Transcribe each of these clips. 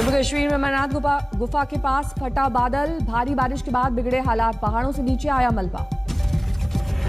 जम्मू कश्मीर में अमरनाथ गुफा गुफा के पास फटा बादल, भारी बारिश के बाद बिगड़े हालात, पहाड़ों से नीचे आया मलबा।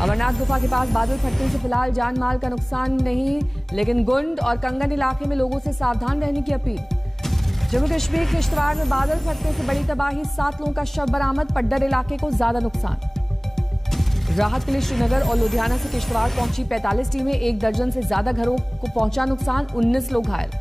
अमरनाथ गुफा के पास बादल फटने से फ़िलहाल जान माल का नुकसान नहीं, लेकिन गुंड और कंगन इलाके में लोगों से सावधान रहने की अपील। जम्मू कश्मीर किश्तवाड़ में बादल फटने से बड़ी तबाही, सात लोगों का शव बरामद, पड्डर इलाके को ज़्यादा नुकसान। राहत के लिए श्रीनगर और लुधियाना से किश्तवाड़ पहुँची 45 टीमें, एक दर्जन से ज़्यादा घरों को पहुँचा नुकसान 19 लोग घायल।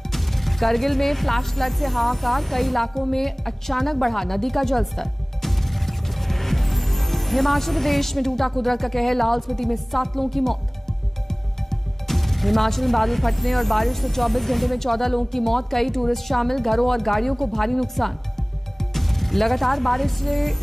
करगिल में फ्लैश फ्लड से हाहाकार, कई इलाकों में अचानक बढ़ा नदी का जलस्तर। हिमाचल प्रदेश में टूटा कुदरत का कहर, लाहौल स्पीति में सात लोगों की मौत। हिमाचल में बादल फटने और बारिश से 24 घंटे में 14 लोगों की मौत, कई टूरिस्ट शामिल, घरों और गाड़ियों को भारी नुकसान। लगातार बारिश से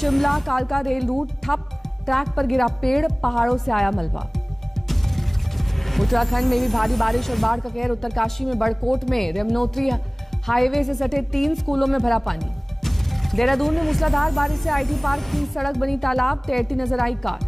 शिमला, कालका रेल रूट ठप, ट्रैक पर गिरा पेड़, पहाड़ों से आया मलबा। उत्तराखंड में भी भारी बारिश और बाढ़ का कहर उत्तरकाशी में, बड़कोट में रेमनोत्री हाईवे से सटे तीन स्कूलों में भरा पानी। देहरादून में मूसलाधार बारिश से आईटी पार्क की सड़क बनी तालाब, तैरती नज़र आई कार।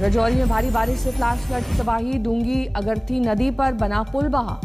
रजौरी में भारी बारिश से फ्लैश फ्लड की तबाही, डूँगी, अगरथी नदी पर बना पुल बहा।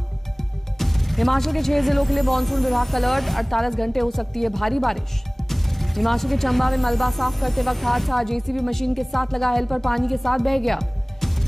हिमाचल के छह जिलों के लिए मानसून विभाग का अलर्ट 48 घंटे हो सकती है भारी बारिश। हिमाचल के चंबा में मलबा साफ़ करते वक्त हादसा, जेसीबी मशीन के साथ लगा हेल्पर, पानी के साथ बह गया।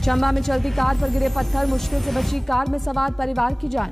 चंबा में चलती कार पर गिरे पत्थर, मुश्किल से बची कार में सवार परिवार की जान।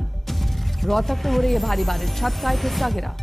रोहतक में हो रही है भारी बारिश, छत का एक हिस्सा गिरा।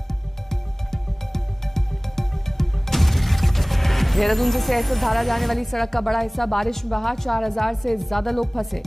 देहरादून से सहसर धारा जाने वाली सड़क का बड़ा हिस्सा बारिश में बहा, चार हज़ार से ज़्यादा लोग फंसे।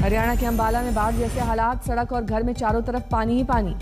हरियाणा के अंबाला में बाढ़ जैसे हालात, सड़क और घर में चारों तरफ़ पानी ही पानी।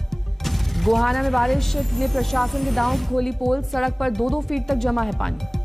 गोहाना में बारिश ने प्रशासन के दांव खोली पोल, सड़क पर दो दो फीट तक जमा है पानी।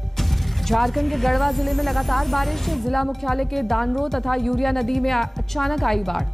झारखंड के गढ़वा ज़िले में लगातार बारिश, जिला मुख्यालय के दानरो तथा यूरिया नदी में अचानक आई बाढ़।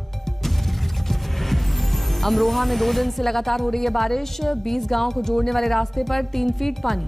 अमरोहा में दो दिन से लगातार हो रही है बारिश 20 गाँवों को जोड़ने वाले रास्ते पर तीन फीट पानी।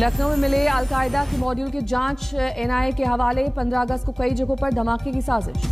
लखनऊ में मिले अलकायदा के मॉड्यूल की जाँच, एनआईए के हवाले 15 अगस्त को कई जगहों पर धमाके की साजिश।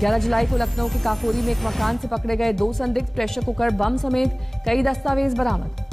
11 जुलाई को लखनऊ के काकोरी में एक मकान से पकड़े गए दो संदिग्ध प्रेशर कुकर बम समेत कई दस्तावेज़ बरामद।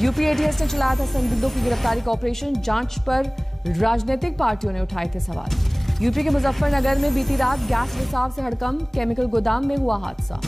यूपी एटीएस ने चलाया था संदिग्धों की गिरफ्तारी का ऑपरेशन, जाँच पर राजनीतिक पार्टियों ने उठाए थे सवाल। यूपी के मुजफ्फरनगर में बीती रात गैस रिसाव से हड़कम केमिकल गोदाम में हुआ हादसा।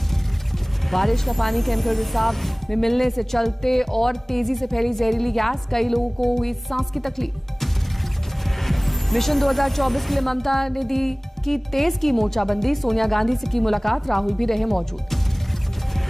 बारिश का पानी केमिकल रिसाव में मिलने से चलते और तेज़ी से फैली जहरीली गैस, कई लोगों को हुई सांस की तकलीफ़। मिशन 2024 के लिए ममता ने दी की तेज की मोर्चाबंदी सोनिया गांधी से की मुलाकात, राहुल भी रहे मौजूद।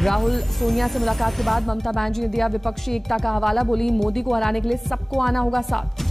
राहुल सोनिया से मुलाकात के बाद ममता बनर्जी ने दिया विपक्षी एकता का हवाला, बोली, मोदी को हराने के लिए सबको आना होगा साथ।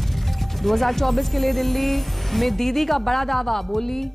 2024 के लिए दिल्ली में दीदी का बड़ा दावा, बोली,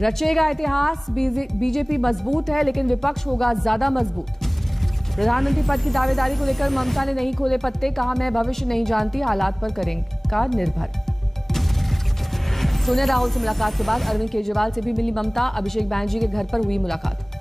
रचेगा इतिहास बीजेपी मज़बूत है, लेकिन विपक्ष होगा ज़्यादा मज़बूत। प्रधानमंत्री पद की दावेदारी को लेकर ममता ने नहीं खोले पत्ते, कहा, मैं भविष्य नहीं जानती, हालात पर करेंगे निर्भर। सोनिया राहुल से मुलाकात के बाद अरविंद केजरीवाल से भी मिली ममता, अभिषेक बैनर्जी के घर पर हुई मुलाकात।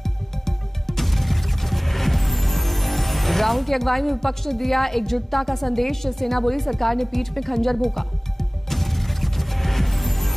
राहुल की अगुवाई में विपक्ष ने दिया एकजुटता का संदेश शिवसेना बोली सरकार ने पीठ में खंजर भोका।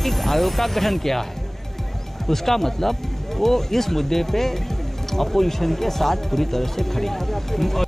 एक आयोग का गठन किया है। उसका मतलब वो इस मुद्दे पे अपोजिशन के साथ पूरी तरह से खड़ी है।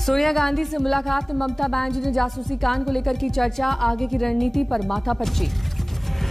सोनिया गांधी से मुलाकात में ममता बनर्जी ने जासूसी कांड को लेकर की चर्चा आगे की रणनीति पर माथा पच्ची।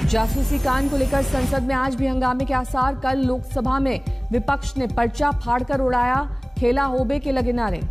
जासूसी कांड को लेकर संसद में आज भी हंगामे के आसार। कल लोकसभा में विपक्ष ने पर्चा फाड़कर उड़ाया। खेला होबे के लगे नारे।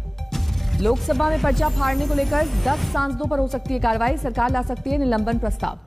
लोकसभा में पर्चा फाड़ने को लेकर 10 सांसदों पर हो सकती है कार्रवाई। सरकार ला सकती है निलंबन प्रस्ताव।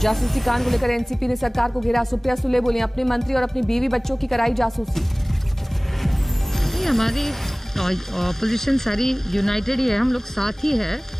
जासूसी कांड को लेकर एनसीपी ने सरकार को घेरा। सुप्रिया सुले बोली, अपने मंत्री और अपनी बीवी बच्चों की कराई जासूसी। हमारी अपोजिशन सारी यूनाइटेड ही है। हम लोग साथ ही है।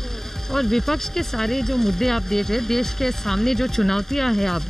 और विपक्ष के सारे जो मुद्दे आप देख रहे देश के सामने जो चुनौतियाँ हैं आप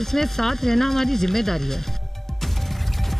उसमें साथ रहना हमारी ज़िम्मेदारी है।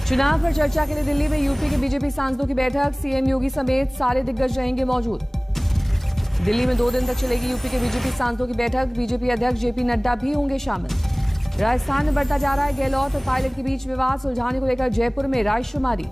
चुनाव पर चर्चा के लिए दिल्ली में यूपी के बीजेपी सांसदों की बैठक, सीएम योगी समेत सारे दिग्गज रहेंगे मौजूद। दिल्ली में दो दिन तक चलेगी यूपी के बीजेपी सांसदों की बैठक, बीजेपी अध्यक्ष जेपी नड्डा भी होंगे शामिल। राजस्थान में बढ़ता जा रहा है गहलोत और पायलट के बीच विवाद, सुलझाने को लेकर जयपुर में रायशुमारी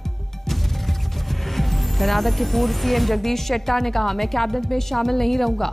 कर्नाटक के पूर्व सीएम जगदीश शेट्टा ने कहा, मैं कैबिनेट में शामिल नहीं रहूँगा।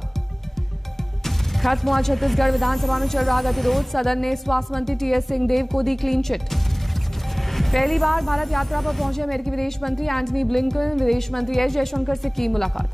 खत्म हुआ। छत्तीसगढ़ विधानसभा में चल रहा गतिरोध। सदन ने स्वास्थ्य मंत्री टीएस सिंहदेव को दी क्लीन चिट पहली बार भारत यात्रा पर पहुँचे अमेरिकी विदेश मंत्री एंटनी ब्लिंकन। विदेश मंत्री एस जयशंकर से की मुलाकात।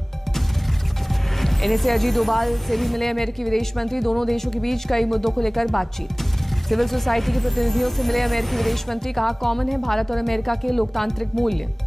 एनएसए अजीत डोभाल से भी मिले अमेरिकी विदेश मंत्री। दोनों देशों के बीच कई मुद्दों को लेकर बातचीत। सिविल सोसाइटी के प्रतिनिधियों से मिले अमेरिकी विदेश मंत्री। कहा, कॉमन है भारत और अमेरिका के लोकतांत्रिक मूल्य।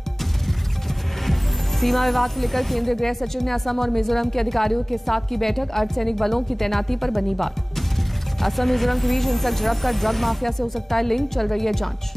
सीमा विवाद को लेकर केंद्रीय गृह सचिव ने असम और मिजोरम के अधिकारियों के साथ की बैठक। अर्धसैनिक बलों की तैनाती पर बनी बात। असम मिजोरम के बीच हिंसक झड़प कर ड्रग माफिया से हो सकता है लिंक, चल रही है जाँच।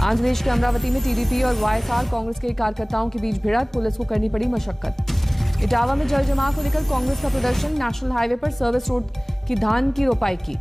आंध्र प्रदेश के अमरावती में टीडीपी और वाईएसआर कांग्रेस के कार्यकर्ताओं के बीच भिड़त, पुलिस को करनी पड़ी मशक्कत। इटावा में जल जमाव को लेकर कांग्रेस का प्रदर्शन, नेशनल हाईवे पर सर्विस रोड की धान की रोपाई की।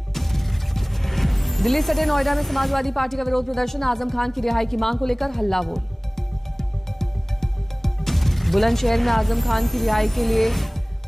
दिल्ली सटे नोएडा में समाजवादी पार्टी का विरोध प्रदर्शन, आज़म खान की रिहाई की मांग को लेकर हल्ला बोल। बुलंदशहर में आज़म खान की रिहाई के लिए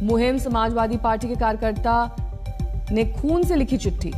मुहिम समाजवादी पार्टी के कार्यकर्ता ने खून से लिखी चिट्ठी।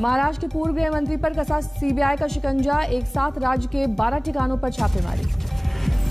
महाराष्ट्र के पूर्व गृह मंत्री पर कसा सीबीआई का शिकंजा, एक साथ राज्य के 12 ठिकानों पर छापेमारी।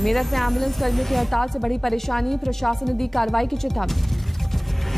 मेरठ में एंबुलेंस कर्मियों की हड़ताल से बड़ी परेशानी, प्रशासन ने दी कार्रवाई की चेतावनी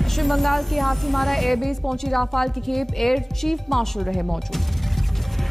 पश्चिम बंगाल के हाथीमारा एयरबेस, पहुँची राफाल की खेप, एयर चीफ मार्शल रहे मौजूद।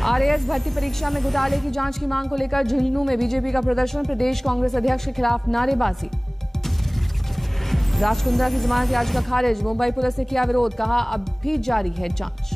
आरएएस भर्ती परीक्षा में घोटाले की जाँच की मांग को लेकर झुंझुनू में बीजेपी का प्रदर्शन, प्रदेश कांग्रेस अध्यक्ष के खिलाफ नारेबाजी। राजकुंद्रा की जमानत याचिका खारिज, मुंबई पुलिस ने किया विरोध, कहा अब भी जारी है जाँच।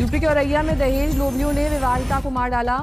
यूपी के औरैया में दहेज लोभियों ने विवाहिता को मार डाला,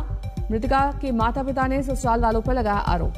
मृतका के माता पिता ने ससुराल वालों पर लगाया आरोप।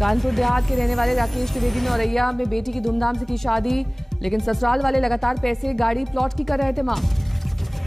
कानपुर देहात के रहने वाले राकेश त्रिवेदी ने औरैया में बेटी की धूमधाम से की शादी, लेकिन ससुराल वाले लगातार पैसे, गाड़ी, प्लॉट की कर रहे थे मांग।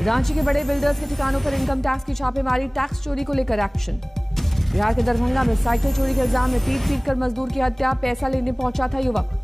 रांची के बड़े बिल्डर्स के ठिकानों पर इनकम टैक्स की छापेमारी, टैक्स चोरी को लेकर एक्शन। बिहार के दरभंगा में साइकिल चोरी के इल्ज़ाम में पीट पीट कर मजदूर की हत्या, पैसा लेने पहुँचा था युवक।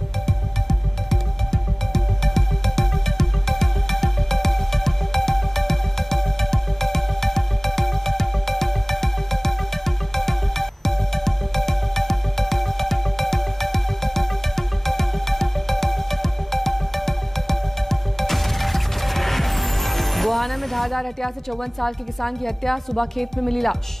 धारदार हत्या से चौवन साल के किसान की हत्या, सुबह खेत में मिली लाश।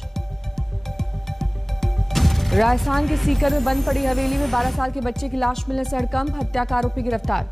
राजस्थान के सीकर में बंद पड़ी हवेली में 12 साल के बच्चे की लाश मिलने से हड़कंप हत्या का आरोपी गिरफ़्तार।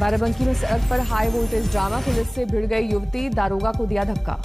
बाराबंकी में सड़क पर हाई वोल्टेज ड्रामा, पुलिस से भिड़ गई युवती, दारोगा को दिया धक्का।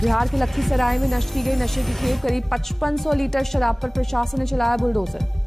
बिहार के लखीसराय में नष्ट की गई नशे की खेप, करीब 5500 लीटर शराब पर प्रशासन ने चलाया बुलडोजर।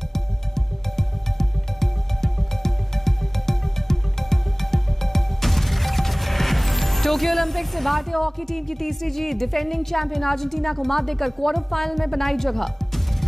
टोक्यो ओलंपिक से भारतीय हॉकी टीम की तीसरी जीत। डिफेंडिंग चैंपियन अर्जेंटीना को मात देकर क्वार्टर फाइनल में बनाई जगह।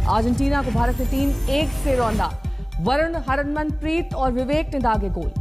अर्जेंटीना को भारत ने तीन एक से रौंदा। वरुण, हरमनप्रीत और विवेक ने दागे गोल।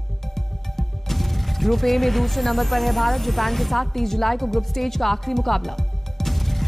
ग्रुप ए में दूसरे नंबर पर है भारत, जापान के साथ 30 जुलाई को ग्रुप स्टेज का आखिरी मुकाबला।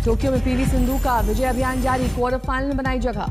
टोक्यो में पीवी सिंधु का विजय अभियान जारी क्वार्टर फाइनल में बनाई जगह।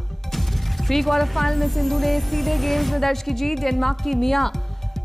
प्री क्वार्टर फाइनल में सिंधु ने सीधे गेम्स में दर्ज की जीत। डेनमार्क की मिया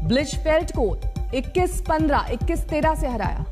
ब्लिचफेल्ट को 21-15, 21-13 से हराया।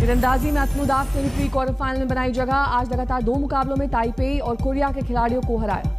तीरंदाजी में अतनुदास ने भी प्री क्वार्टर फाइनल में बनाई जगह। आज लगातार दो मुकाबलों में ताइपेई और कोरिया के खिलाड़ियों को हराया।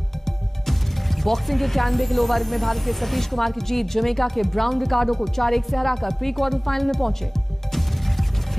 बॉक्सिंग के इक्यानवे किलो वर्ग में भारत के सतीश कुमार की जीत जमेका के ब्राउन रिकार्डो को चार एक से हराकर प्री क्वार्टर फाइनल में पहुँचे।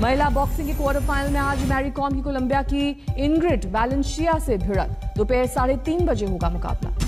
महिला बॉक्सिंग के क्वार्टर फाइनल में आज मैरी कॉम की कोलंबिया की इनग्रिड वैलेंशिया से भिड़त। दोपहर साढ़े तीन बजे होगा मुकाबला।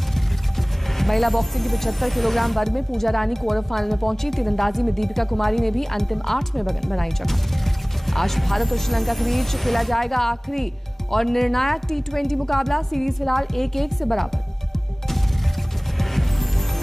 महिला बॉक्सिंग के 75 किलोग्राम वर्ग में पूजा रानी क्वार्टर फाइनल में पहुँची। तीरंदाजी में दीपिका कुमारी ने भी अंतिम आठ में बनाई जगह। आज भारत और श्रीलंका के बीच खेला जाएगा आखिरी और निर्णायक टी ट्वेंटी मुकाबला सीरीज़ फ़िलहाल एक एक से बराबर।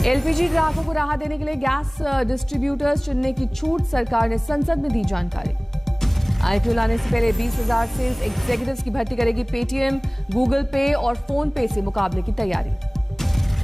एलपीजी ग्राहकों को राहत देने के लिए गैस डिस्ट्रीब्यूटर्स चुनने की छूट सरकार ने संसद में दी जानकारी। आईपीओ लाने से पहले बीस हज़ार सेल्स एग्जीक्यूटिव्स की भर्ती करेगी पेटीएम गूगल पे और फ़ोन पे से मुकाबले की तैयारी।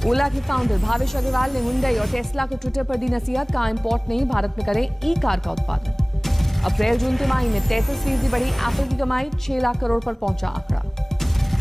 ओला के फाउंडर भावेश अग्रवाल ने हुंडई और टेस्ला को ट्विटर पर दी नसीहत का इंपोर्ट नहीं, भारत में करें ई कार का उत्पादन। अप्रैल, जून तिमाही में तैंतीस फ़ीसदी बढ़ी एप्पल की कमाई, छह लाख करोड़ पर पहुँचा आंकड़ा।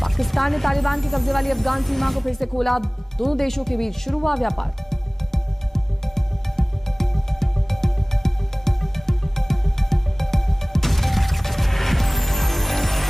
पाकिस्तान ने तालिबान के कब्जे वाली अफगान सीमा को फिर से खोला, दोनों देशों के बीच शुरू हुआ व्यापार।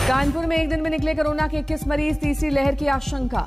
कानपुर में एक दिन में निकले कोरोना के 21 मरीज़, तीसरी लहर की आशंका।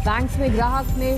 बैंक्स में ग्राहक ने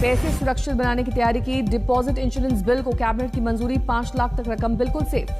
पैसे सुरक्षित बनाने की तैयारी की। डिपॉजिट इंश्योरेंस बिल को कैबिनेट की मंजूरी, पाँच लाख तक रकम बिल्कुल सेफ़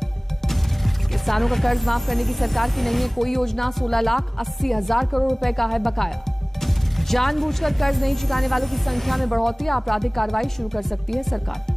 किसानों का कर्ज माफ़ करने की सरकार की नहीं है कोई योजना। सोलह लाख अस्सी हज़ार करोड़ रुपए का है बकाया। जानबूझकर कर्ज नहीं चुकाने वालों की संख्या में बढ़ोतरी, आपराधिक कार्रवाई शुरू कर सकती है सरकार।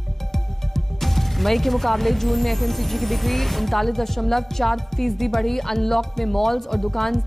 मई के मुकाबले जून में एफएमसीजी की बिक्री उनतालीस दशमलव चार फ़ीसदी बढ़ी। अनलॉक में मॉल्स और दुकान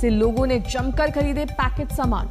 से लोगों ने जमकर खरीदे पैकेट सामान।